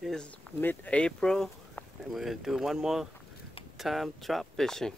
It's mid-April and we're gonna do one more time trout fishing.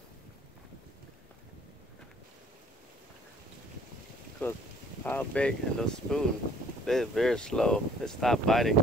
Cause our bait and those spoon, they're very slow. They stop biting.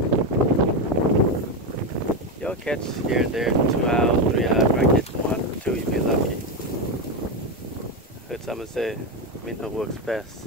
You'll catch here and there two hours, three hours. If I catch one, two, you'll be lucky. Heard someone say, minnow works best.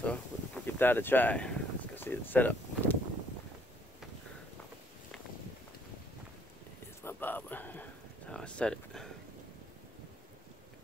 So we'll give that a try. Let's go see the setup. Here's my bobber. That's how I set it.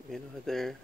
Come in there.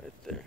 Right there.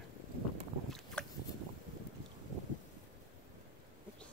Oops,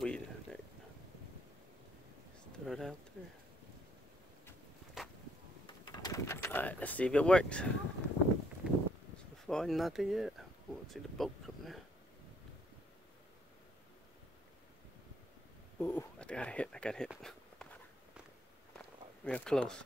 weed in there. Throw it out there. Alright, let's see if it works. So far, nothing yet. We'll see the boat come there. Ooh, I got hit. I got hit. Real close.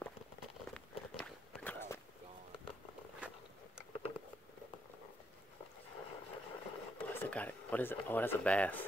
I still got it. What is it? Oh, that's a bass.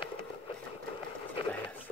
It's a bass.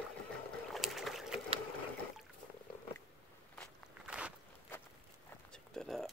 Check that out.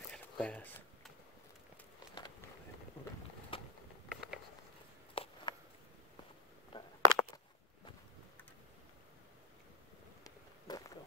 I got a bass. There we go.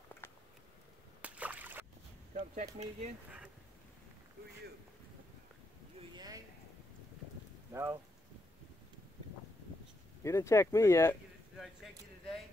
Come check me again? Who are you? You Yang? No. You didn't check me yet. Did I check you today?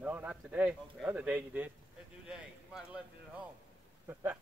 No, not today. Okay. The other day you did. That new day. You might have left it at home.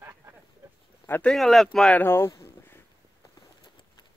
I think I left mine at home.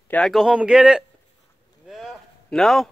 Can I go home and get it? Yeah. No?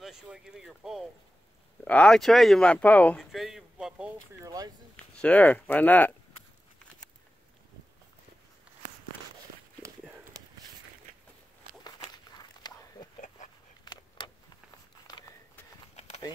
Unless you want to give me your pole. I'll trade you my pole. You trade you my pole for your license? Sure, why not?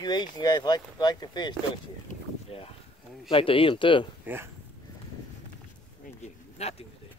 You Asian guys like to like to fish, don't you? Yeah. Like to eat them too. Yeah. We ain't getting nothing today.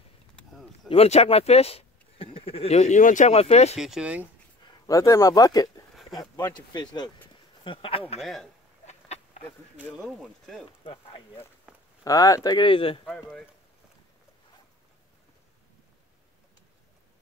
You want to check my fish? You you want to check my fish? Catch anything? Right there in my bucket. A bunch of fish, look. Oh man. That's the little ones too. yep. All right, take it easy. All right, buddy.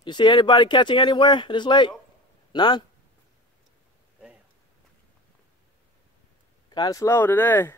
You see anybody catching anywhere this late? Nope. None. Kind of slow today.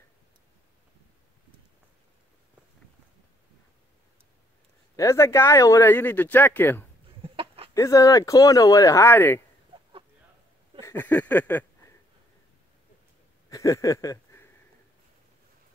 There's a guy over there. You need to check him. He's in that corner where they're hiding.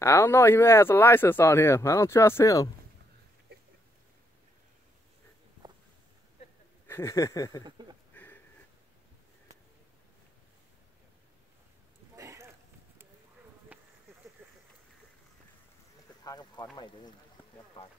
I don't know. He may has a license on him. I don't trust him. Thả cái khoản mày để nhập bạc.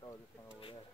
Throw this one over there.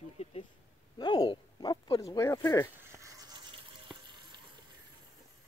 Did you hit this? No, my foot is way up here.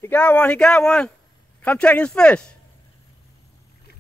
He got one. He got one. Come check his fish. It's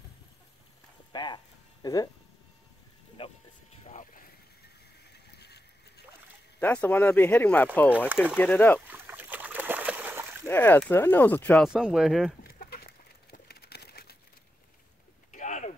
A bass. Is it? Nope, it's a trout. That's the one that'll be hitting my pole. I couldn't get it up. Yeah, so I know it's a trout somewhere here. Got him.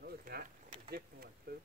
No, it's not. It's a different one, too.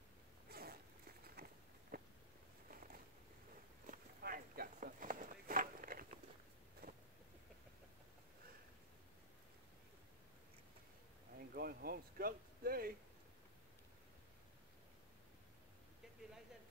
I got something. I ain't going home scout. today. Get me license.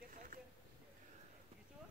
Get license. You sure?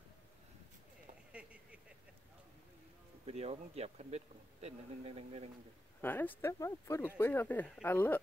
Video không dẹp khăn bếp cũng tên đừng đừng đừng đừng đừng. I step my foot was way up there. I look.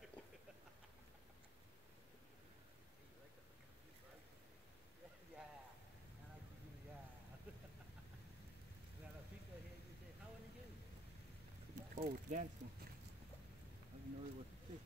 Oh, was dancing. I didn't know was a fish.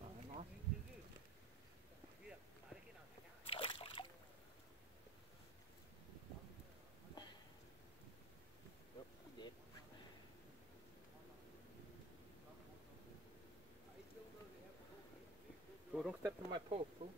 I lost it. Don't step on my pole, fool.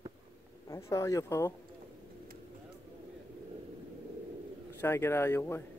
I saw your pole. I was trying to get out of your way.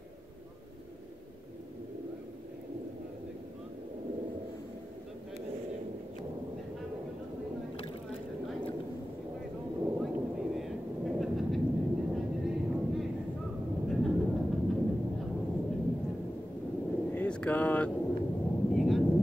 He's gone.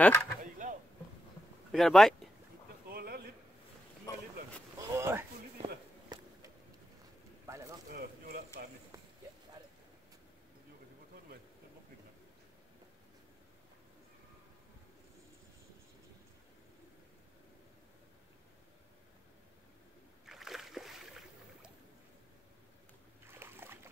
Huh? We got a bite?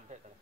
Cứ thế này.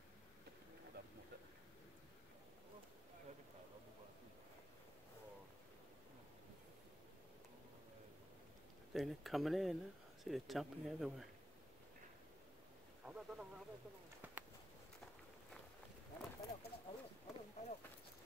They're coming in. I see it jumping everywhere.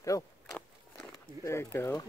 Go. There you go.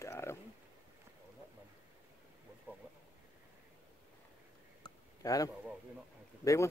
Got him. Got him. Big one.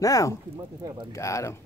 Now, got him.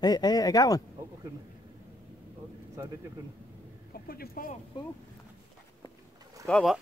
Hey, hey, I got one. Put your paw, fool. What?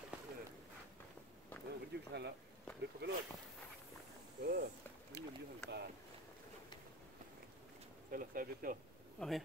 Oh yeah.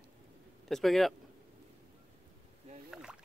Just bring it up. Yeah, yeah.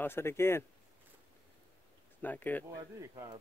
Lost it again. It's not good. Oh, I did have.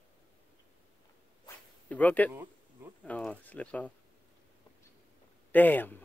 You broke it? Loot, loot. Oh, slip off. Damn.